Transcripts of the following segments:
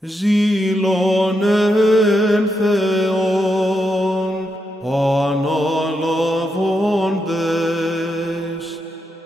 ζήλων εν Θεόν αναλαβώντες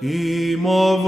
ημαυρώσατε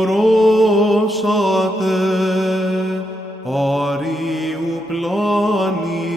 αρίου πλάνην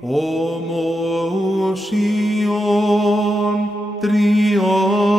ομοουσίων τριάδα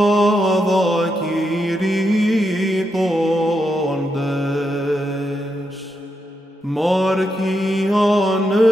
Μαρκιανέ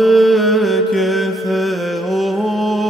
και Θεόφρον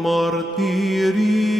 μαρτύριε,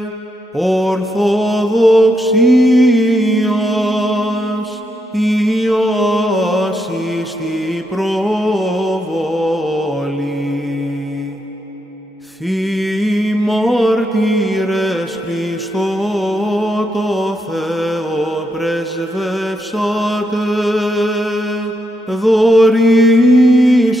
δωρήσαστε.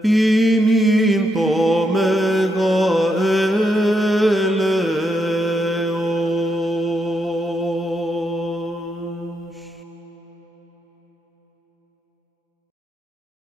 Ημίν το